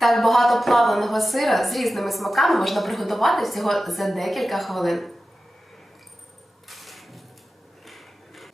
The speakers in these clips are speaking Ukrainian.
Так багато плавленого сира з різними смаками можна приготувати всього за декілька хвилин.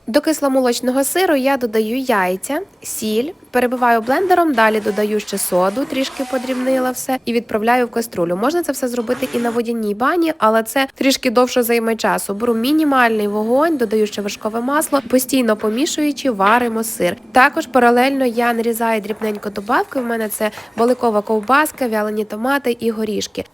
До кисломолочного сиру я додаю яйця, сіль, перебиваю блендером, далі додаю ще соду, трішки подрібнила все і відправляю в каструлю. Можна це все зробити і на водяній бані, але це трішки довше займе часу. Беру мінімальний вогонь, додаю ще вершкове масло, постійно помішуючи, варимо сир. Також паралельно я нарізаю дрібненько добавки. У мене це баликова ковбаска, вялені томати і горішки.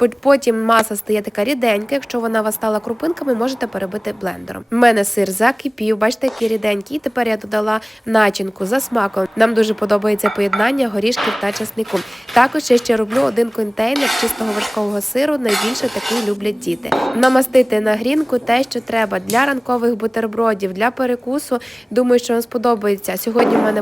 Потім маса стає така ріденька. Якщо вона вас стала крупинками, можете перебити блендером. У мене сир закипів, бачите, який ріденький. І тепер я додала начинку за смаком. Нам дуже подобається поєднання горішків та чеснику. Також я ще роблю один контейнер чистого вершкового сиру. Найбільше такий люблять діти. Намастити на грінку те, що треба для ранкових бутербродів, для перекусу. Думаю, що вам сподобається. Сьогодні в мене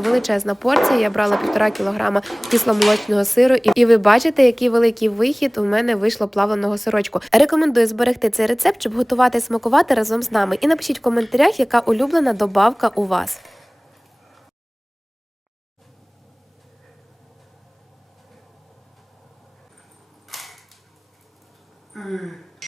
величезна порція. Я брала півтора кілограма кисломолочного сиру, і ви бачите, який великий вихід у мене вийшло плавленого сирочку. Рекомендую зберегти цей рецепт, щоб готувати смакувати разом з нами. І напишіть в коментарях, яка улюблена добавка у вас.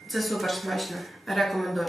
Це супер смачно. Рекомендую.